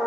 Hi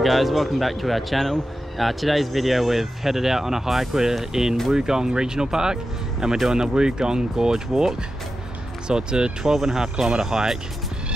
guys, welcome back to our channel. Uh, today's video we've headed out on a hike. We're in Wungong Regional Park and we're doing the Wungong Gorge Walk. So it's a 12 and a half kilometer hike.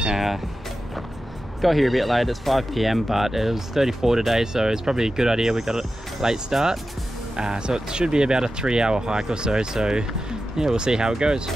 Uh, got here a bit late, it's 5 p.m. but it was 34 today so it's probably a good idea we got a late start. Uh, so it should be about a three hour hike or so, so yeah, we'll see how it goes.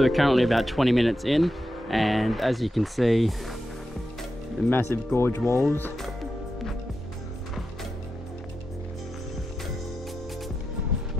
So we're currently about 20 minutes in and as you can see the massive gorge walls.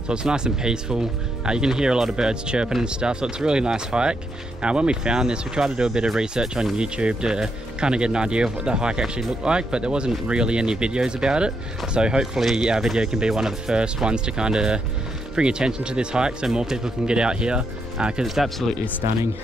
So it's nice and peaceful. Uh, you can hear a lot of birds chirping and stuff so it's a really nice hike. Uh, when we found this we tried to do a bit of research on YouTube to kind of get an idea of what the hike actually looked like but there wasn't really any videos about it. So hopefully our video can be one of the first ones to kind of bring attention to this hike so more people can get out here because uh, it's absolutely stunning.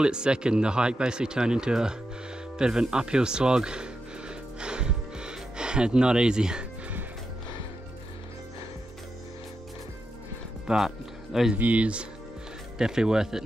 Split second, the hike basically turned into a bit of an uphill slog. It's not easy. But those views, definitely worth it.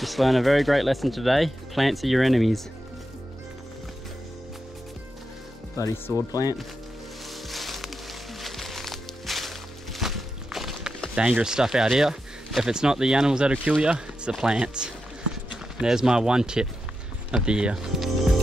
Just learned a very great lesson today. Plants are your enemies. Bloody sword plant. Dangerous stuff out here. If it's not the animals that'll kill you, it's the plants. There's my one tip of the year.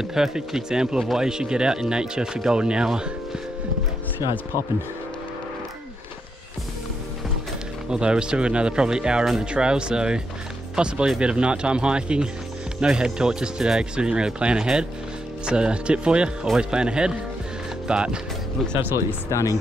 A perfect example of why you should get out in nature for golden hour. This guy's popping. Although we're still got another probably hour on the trail, so possibly a bit of nighttime hiking. No head torches today because we didn't really plan ahead. It's a tip for you, always plan ahead. But looks absolutely stunning.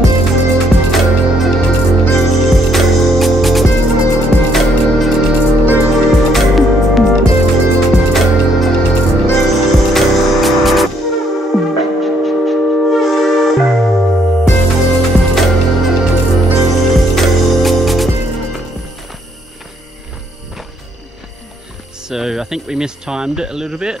I think we mistimed it a little bit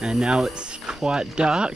and now it's quite dark.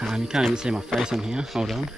Um, you can't even see my face on here. Hold on.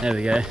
There we go.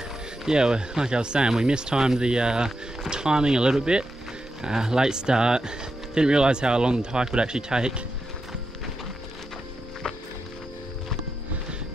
Yeah, well, like I was saying, we mistimed the uh, timing a little bit. Uh, late start. Didn't realise how long the hike would actually take.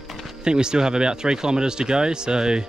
I think we still have about three kilometres to go, so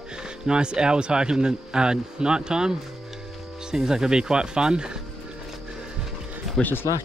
nice hours hiking in the uh, night time. Seems like it'll be quite fun. Wish us luck.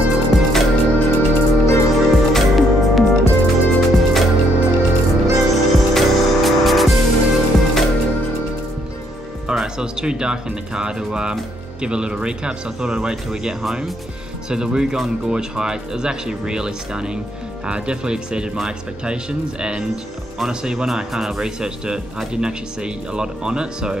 Alright, so it was too dark in the car to um, give a little recap, so I thought I'd wait till we get home. So the Wungong Gorge hike it was actually really stunning. Uh, definitely exceeded my expectations and honestly when I kind of researched it I didn't actually see a lot on it so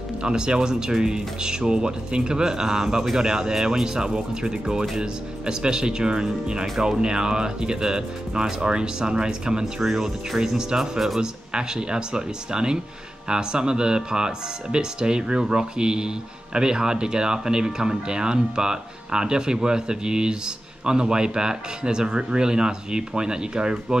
honestly I wasn't too sure what to think of it um, but we got out there. When you start walking through the gorges especially during you know golden hour you get the nice orange sun rays coming through all the trees and stuff it was actually absolutely stunning. Uh, some of the parts a bit steep real rocky a bit hard to get up and even coming down but uh, definitely worth the views on the way back there's a really nice viewpoint that you go well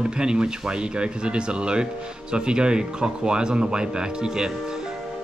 depending which way you go because it is a loop so if you go clockwise on the way back you get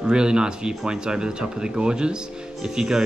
really nice viewpoints over the top of the gorges. If you go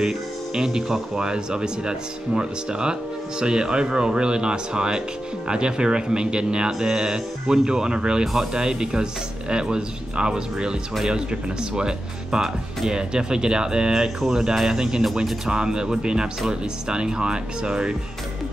anti-clockwise, obviously that's more at the start. So yeah, overall really nice hike. I definitely recommend getting out there. Wouldn't do it on a really hot day because it was I was really sweaty, I was dripping a sweat. But yeah, definitely get out there. Cooler day, I think in the winter time it would be an absolutely stunning hike. So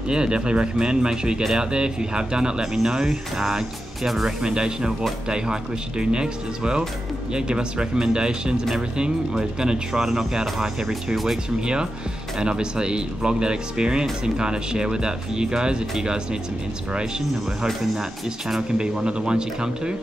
yeah, definitely recommend. Make sure you get out there. If you have done it, let me know. Uh, if you have a recommendation of what day hike we should do next as well, yeah, give us recommendations and everything. We're going to try to knock out a hike every two weeks from here and obviously vlog that experience and kind of share with that for you guys if you guys need some inspiration and we're hoping that this channel can be one of the ones you come to.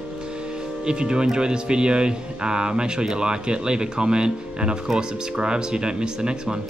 If you do enjoy this video, uh, make sure you like it, leave a comment and of course subscribe so you don't miss the next one.